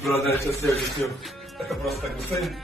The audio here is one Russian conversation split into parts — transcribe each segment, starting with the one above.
себя висел. Это просто так, Гусейн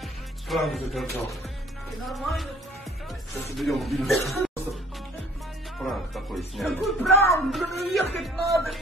шрам закатал. Нормально. Сейчас уберем. Просто пранк такой сняли. Какой пранк, ехать надо.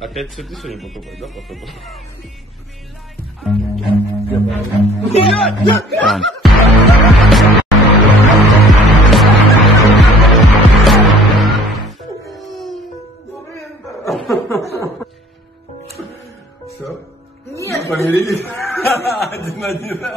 Опять цветы сегодня покупать, да, походу? Все? Нет, Помирились? Один-один.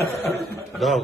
Да,